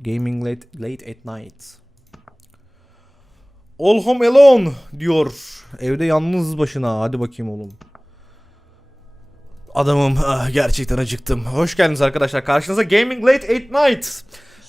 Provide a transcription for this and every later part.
Gaming late, late at night. All home alone diyor. Evde yalnız başına. Hadi bakayım oğlum. Adamım ah, gerçekten acıktım. Hoş geldiniz arkadaşlar. Karşınızda Gaming Late at Night.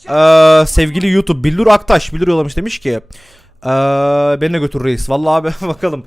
Ee, sevgili YouTube Billur Aktaş Billur yollamış demiş ki ee, beni de götür reis. Vallahi abi bakalım.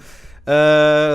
Ee,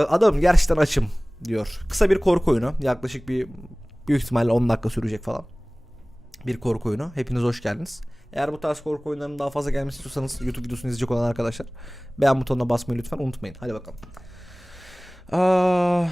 adam gerçekten açım diyor. Kısa bir korku oyunu. Yaklaşık bir büyük ihtimalle 10 dakika sürecek falan. Bir korku oyunu. Hepiniz hoş geldiniz. Eğer bu tarz korku oyunlarının daha fazla gelmesi istiyorsanız YouTube videosunu izleyecek olan arkadaşlar beğen butonuna basmayı lütfen unutmayın. Hadi bakalım. Aa,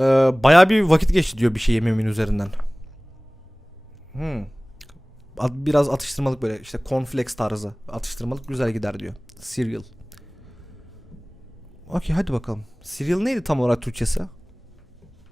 e, bir vakit geçti diyor bir şey yememin üzerinden. Hmm. Biraz atıştırmalık böyle işte cornflakes tarzı. Atıştırmalık güzel gider diyor. Cereal. Okey hadi bakalım. Cereal neydi tam olarak Türkçesi?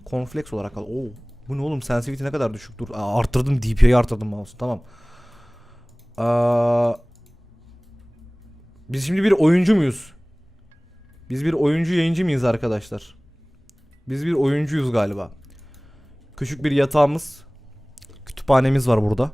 Cornflakes olarak al. Oo. Bu ne oğlum sensitivity ne kadar düşük. Dur Aa, arttırdım DPI'yi arttırdım mouse'u tamam. Aa, biz şimdi bir oyuncu muyuz? Biz bir oyuncu yayıncı mıyız arkadaşlar? Biz bir oyuncuyuz galiba. Küçük bir yatağımız. Kütüphanemiz var burada.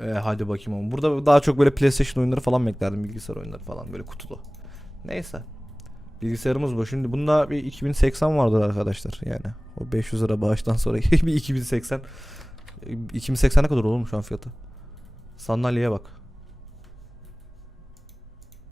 Ee, hadi bakayım oğlum. Burada daha çok böyle PlayStation oyunları falan beklerdim. Bilgisayar oyunları falan böyle kutulu. Neyse. Bilgisayarımız bu. Şimdi bunda bir 2080 vardır arkadaşlar yani. O 500 lira bağıştan sonra bir 2080. 2080 ne kadar olur mu şu an fiyatı? Sandalyeye bak.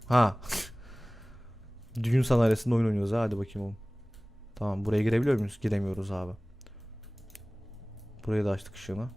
Ha. Düğün sandalyesinde oyun oynuyoruz ha. Hadi bakayım oğlum. Tamam buraya girebiliyor muyuz? Giremiyoruz abi. Burayı da açtık ışığını.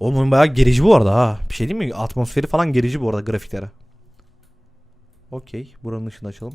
Oğlum oyun bayağı gerici bu arada ha. Bir şey değil mi? Atmosferi falan gerici bu arada grafikleri. Okey. Buranın ışığını açalım.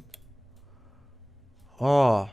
Aa.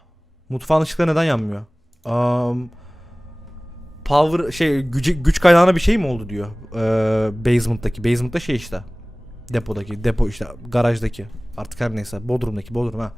Mutfağın ışıkları neden yanmıyor? Um, power şey gücü, güç kaynağına bir şey mi oldu diyor. Ee, basement'taki. Basement'ta şey işte. Depodaki, depo işte garajdaki. Artık her neyse. Bodrum'daki, Bodrum ha.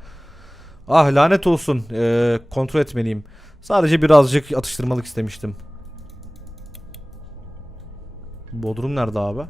Ah lanet olsun. Ee, kontrol etmeliyim. Sadece birazcık atıştırmalık istemiştim. Bodrum nerede abi?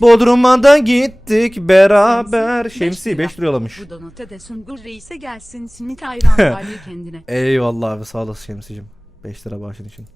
Bodrum'a da gittik beraber. Şemsi 5 lira yollamış. Bu donata da Sungur Reis'e gelsin simit ayran tarihi kendine. Eyvallah abi sağ olasın Şemsi'cim. 5 lira bağışın için.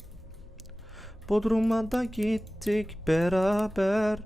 Bodrum'a da gittik beraber.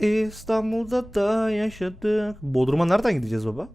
İstanbul'da da yaşadık. Bodrum'a nereden gideceğiz baba?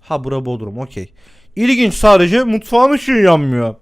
Ha bura Bodrum okey. İlginç sadece mutfağın ışığı yanmıyor.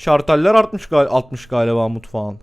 Şarteller artmış gal 60 galiba mutfağın.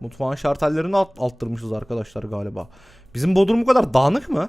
Mutfağın şartellerini alt alttırmışız arkadaşlar galiba. Bizim Bodrum bu kadar dağınık mı?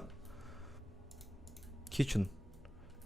Kitchen.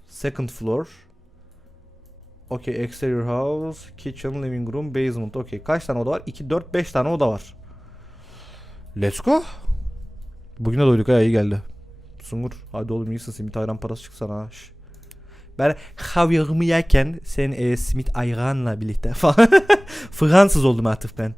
Second floor. Okay, exterior house, kitchen, living room, basement. Okay, kaç tane oda var? 2, 4, 5 tane oda var. Let's go. Bugüne doyduk ha iyi geldi. Sungur hadi oğlum iyisin simit ayran parası çıksana ha. Ben havyarımı yerken sen e, simit ayranla birlikte falan. Fransız oldum artık ben.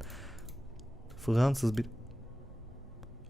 Fransız bir...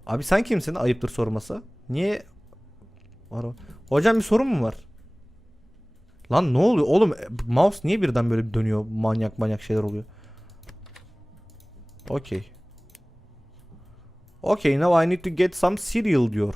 Abi sen kimsin ayıptır sorması? Niye... Var Hocam bir sorun mu var? Lan ne oluyor oğlum e, mouse niye birden böyle dönüyor manyak manyak şeyler oluyor. Okey. Okay now I need to get some cereal diyor.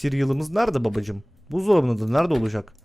Cereal'ımız nerede babacım? Buzdolabında nerede olacak?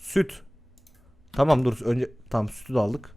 Süt. Tamam dur önce tamam sütü de aldık.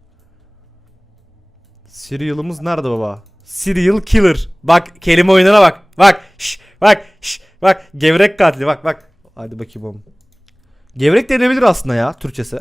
Cereal'ımız nerede baba? Serial killer. Bak kelime oyununa bak. Bak. Şş, bak. Şş, bak. Gevrek katili. Bak bak. Hadi bakayım oğlum. Gevrek denebilir aslında ya Türkçesi.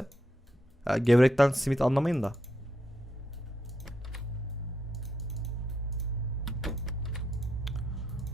Ya, gevrekten simit anlamayın da.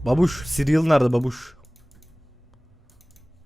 Babuş. Serial nerede babuş?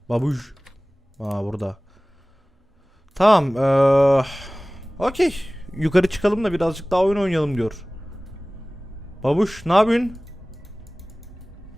Babuş. Aa burada. Tamam. Eee Okey. Yukarı çıkalım da birazcık daha oyun oynayalım diyor. Babuş ne yapıyorsun?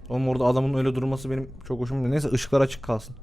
Oğlum orada adamın öyle durması benim çok hoşuma gidiyor. Neyse ışıklar açık kalsın.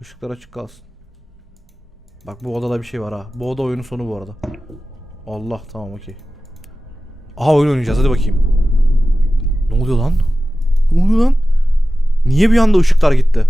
Işıklar açık kalsın. Bak bu odada bir şey var ha. Bu oda oyunun sonu bu arada. Allah tamam okey. Aha oyun oynayacağız hadi bakayım. Ne oluyor lan? Ne oluyor lan? Niye bir anda ışıklar gitti?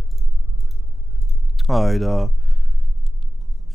Hayda.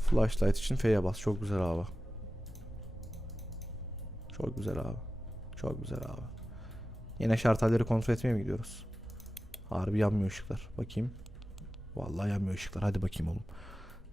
Flashlight için F'ye bas. Çok güzel abi. Çok güzel abi. Çok güzel abi. Yine şartelleri kontrol etmeye mi gidiyoruz? Harbi yanmıyor ışıklar. Bakayım. Vallahi yanmıyor ışıklar. Hadi bakayım oğlum.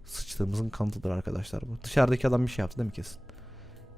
Sıçtığımızın kanıtıdır arkadaşlar bu. Dışarıdaki adam bir şey yaptı değil mi kesin?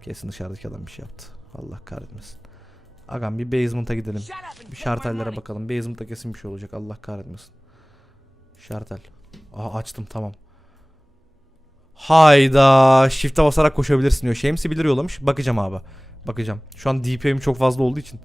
Kesin dışarıdaki adam bir şey yaptı. Allah kahretmesin. Agam bir basement'a gidelim. Bir şartellere bakalım. Basement'ta kesin bir şey olacak. Allah kahretmesin. Şartel. Aha açtım tamam. Hayda. Shift'e basarak koşabilirsin diyor. Şemsi bilir yollamış. Bakacağım abi. Bakacağım. Şu an DPI'm çok fazla olduğu için.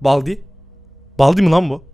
Baldi. Baldi mi lan bu?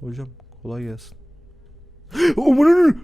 Hocam kolay gelsin. Aman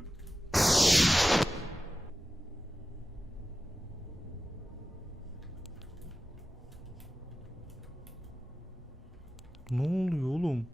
Ne oluyor oğlum?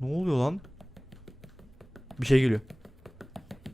Ne oluyor lan? Bir şey geliyor.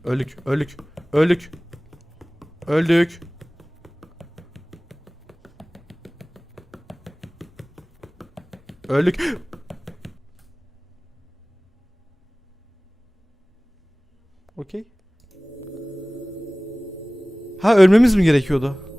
Öldük, öldük, öldük. Öldük. Öldük. Okey. Ha ölmemiz mi gerekiyordu?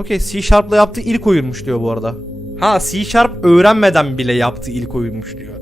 Okey C Sharp'la yaptığı ilk oyunmuş diyor bu arada. Ha C Sharp öğrenmeden bile yaptığı ilk oyunmuş diyor.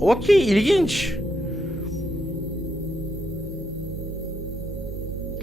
Okey ilginç.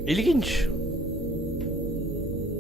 İlginç.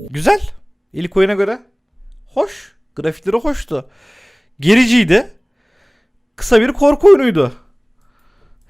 Güzel. İlk oyuna göre. Hoş. Grafikleri hoştu. Gericiydi. Kısa bir korku oyunuydu.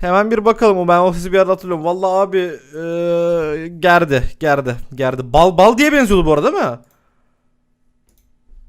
Hemen bir bakalım o ben o sesi bir yerde hatırlıyorum. Vallahi abi eee gerdi, gerdi, gerdi. Bal bal diye benziyordu bu arada değil mi?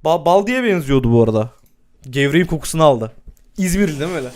Bal, bal diye benziyordu bu arada. Gevreğin kokusunu aldı. İzmirli değil mi öyle?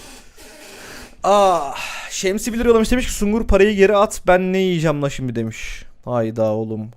Ah, Şemsi bilir yollamış demiş ki Sungur parayı geri at ben ne yiyeceğim la şimdi demiş. Hayda oğlum.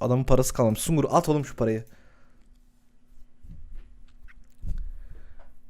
Adamın parası kalmamış. Sungur at oğlum şu parayı.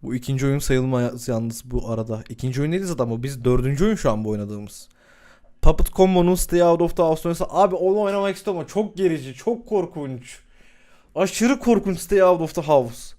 Bu ikinci oyun sayılmaz yalnız bu arada. İkinci oyun değiliz bu. Biz dördüncü oyun şu an bu oynadığımız. Puppet Combo'nun Stay Out of the House oynuyorsa abi onu oynamak istiyorum ama çok gerici, çok korkunç. Aşırı korkunç Stay Out of the House.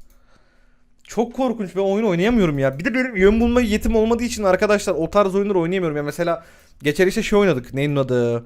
Çok korkunç ben oyun oynayamıyorum ya. Bir de benim yön bulma yetim olmadığı için arkadaşlar o tarz oyunları oynayamıyorum ya. Mesela geçen işte şey oynadık. Neyin adı?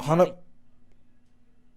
Hana...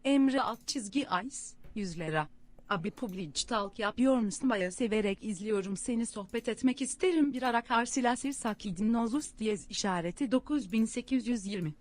Emre alt çizgi ice 100 lira. Abi public talk yapıyor musun baya severek izliyorum seni sohbet etmek isterim bir ara karşılaşır sakidin nozus diyez işareti 9820.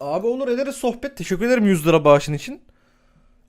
Abi olur ederiz sohbet. Teşekkür ederim 100 lira bağışın için.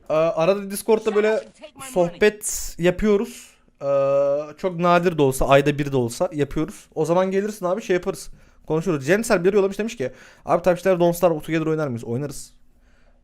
Ee, arada Discord'da böyle sohbet yapıyoruz. Ee, çok nadir de olsa, ayda bir de olsa yapıyoruz. O zaman gelirsin abi şey yaparız. Konuşuruz. Censel bir yollamış demiş ki abi Type'çiler Don't Starve Together oynar mıyız? Oynarız.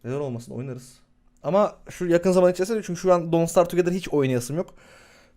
Neden olmasın oynarız. Ama şu yakın zaman içerisinde çünkü şu an Don't Starve Together hiç oynayasım yok.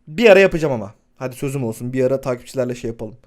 Bir ara yapacağım ama. Hadi sözüm olsun. Bir ara takipçilerle şey yapalım.